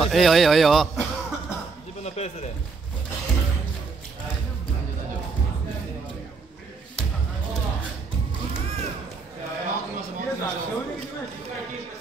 あ、ええよええよえのペースで。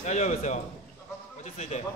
大丈夫ですよ。落ち着いて。ナ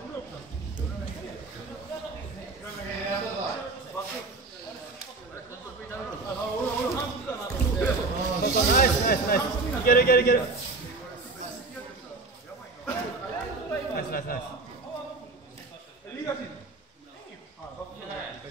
イスナイスナイス。いけるいけるいける。ナイスナイスナイス。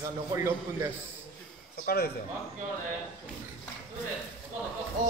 残り6分です。そこからです。よ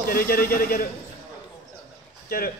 いけるいけるいけるいける。いける。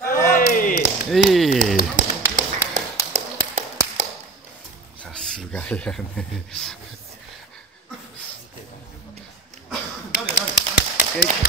はい。えいさすがやね